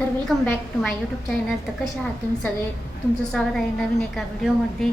तर welcome back to my YouTube channel तर कसे आहात तुम्ही सगळे? तुमचं स्वागत आहे नवीन एका व्हिडिओमध्ये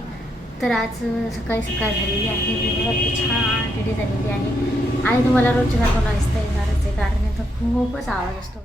तर आज सकाळी सकाळ झालेली आहे. मी छान रेडी झालेली आहे. आणि तुम्हाला रोजच्या सारखं असता येणारच आहे. कारण इथं खूपच आवाज असतो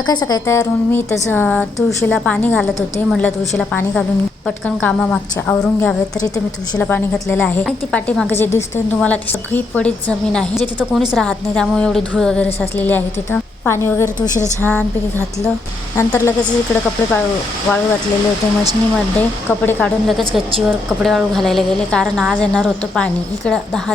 सकाळी सकाळी तयार होऊन मी तसं तुळशीला पाणी घालत होते. म्हटलं तुळशीला पाणी घालून पटकन कामामागचे आवरून घ्यावे. तर इथे मी तुळशीला पाणी घातलेलं आहे. आणि ती पाठीमागे जे दिसते तुम्हाला ती सगळी पडीत जमीन आहे. जे तिथं कोणीच राहत नाही त्यामुळे एवढी धूळ वगैरे साचलेली आहे तिथं. पाणी वगैरे तुळशीला छानपैकी घातलं. नंतर लगेच इकडे कपडे वाळू वाळू घातलेले होते मशनीमध्ये. कपडे काढून लगेच गच्चीवर कपडे वाळू घालायला गेले. कारण आज येणार होतं पाणी. इकडं दहा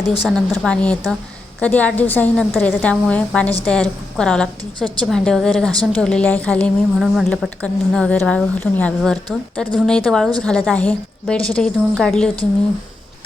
दिवसानंतर पाणी येतं. कधी आठ दिवसाही नंतर येतं त्यामुळे पाण्याची तयारी खूप करावं लागते. स्वच्छ भांडे वगैरे घासून ठेवलेले आहे खाली. मी म्हणून म्हटलं पटकन धुणं वगैरे वाळू घालून यावे वरतून. तर धुणं इथं वाळूच घालत आहे. बेडशीटही धुवून काढली होती मी.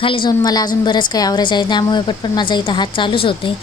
खाली जाऊन मला अजून बरंच काही आवरायचं आहे. त्यामुळे पटपट माझा इथं हात चालूच होते.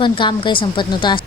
पण काम काही संपत नव्हतं. आज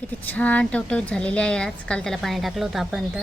किती छान टवटवीत झालेली आहे. आज काल त्याला पाणी टाकलं होतं आपण तर.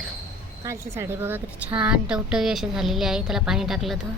कालची साडी बघा किती छान टवटवी अशी झालेली आहे. त्याला पाणी टाकलं तर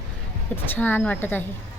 किती छान वाटत आहे.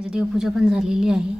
माझी देवपूजा पण झालेली आहे.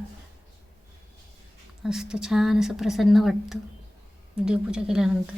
मस्त छान असं प्रसन्न वाटतं देवपूजा केल्यानंतर.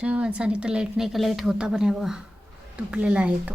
त्या माणसाने तर लाइट नाही का लाइट होता पण आहे बघा तुटलेला आहे तो.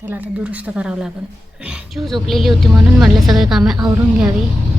त्याला आता दुरुस्त करावं लागेल. जीव झोपलेली होती म्हणून म्हटलं सगळे कामे आवरून घ्यावी.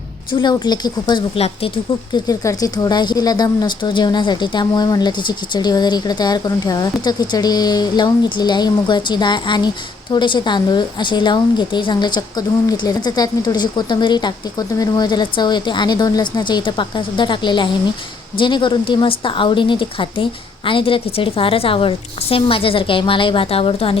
चुला उठलं की खूपच भूक लागते. ती खूप किरकिर करते. थोडाही तिला दम नसतो जेवणासाठी. त्यामुळे म्हणलं तिची खिचडी वगैरे इकडे तयार करून ठेवावं. तिथं खिचडी लावून घेतलेली आहे. मुगाची डाळ आणि थोडेसे तांदूळ असे लावून घेते. चांगले चक्क धुवून घेतले. नंतर त्यात मी थोडीशी कोथिंबीरी टाकते. कोथिंबीरमुळे त्याला चव येते. आणि दोन लसणाच्या इथं पाकासुद्धा टाकलेल्या आहे मी. जेणेकरून ती मस्त आवडीने ती खाते आणि तिला खिचडी फारच आवड सेम माझ्यासारखी आहे. मलाही भात आवडतो आणि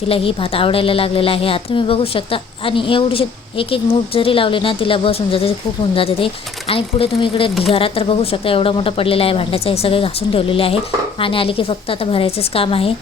तिलाही भात आवडायला लागलेला आहे. आता तुम्ही बघू शकता आणि एवढीशी एक एक मूठ जरी लावली ना तिला बसून जाते खूप होऊन जाते ते. आणि पुढे तुम्ही इकडे ढिगारा तर बघू शकता एवढा मोठा पडलेला आहे भांड्याचा हे सगळे घासून ठेवलेले आहे. पाणी आले की फक्त आता भरायचंच काम आहे.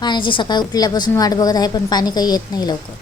पाण्याची सकाळी उठल्यापासून वाट बघत आहे पण पाणी काही येत नाही लवकर.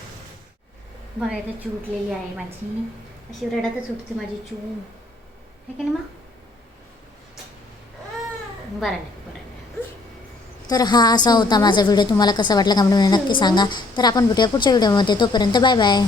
बघा चू उठलेली आहे माझी. अशी रडातच उठते माझी चू आहे की नाही मग बरं नाही तर हा असा होता माझा व्हिडिओ. तुम्हाला कसा वाटला का म्हणून नक्की सांगा. तर आपण भेटूया पुढच्या व्हिडिओमध्ये. तोपर्यंत बाय बाय.